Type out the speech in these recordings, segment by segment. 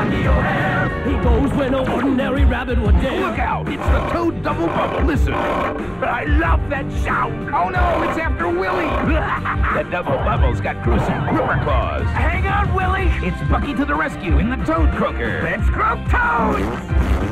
Bucky O'Hare. He goes where no ordinary rabbit would dare. Look out! It's the Toad Double Bubble. Listen. I love that shout. Oh no, it's after Willie. the Double Bubble's got gruesome gripper claws. Hang on, Willie. It's Bucky to the rescue in the Toad Croaker. Let's croak toads.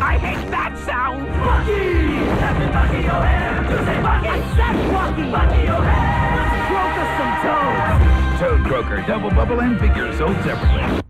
I hate that sound. Bucky! Captain Bucky O'Hare. You say Bucky. I said Bucky. Bucky O'Hare. Let's croak us some toads. Toad Croaker, Double Bubble, and figure sold separately.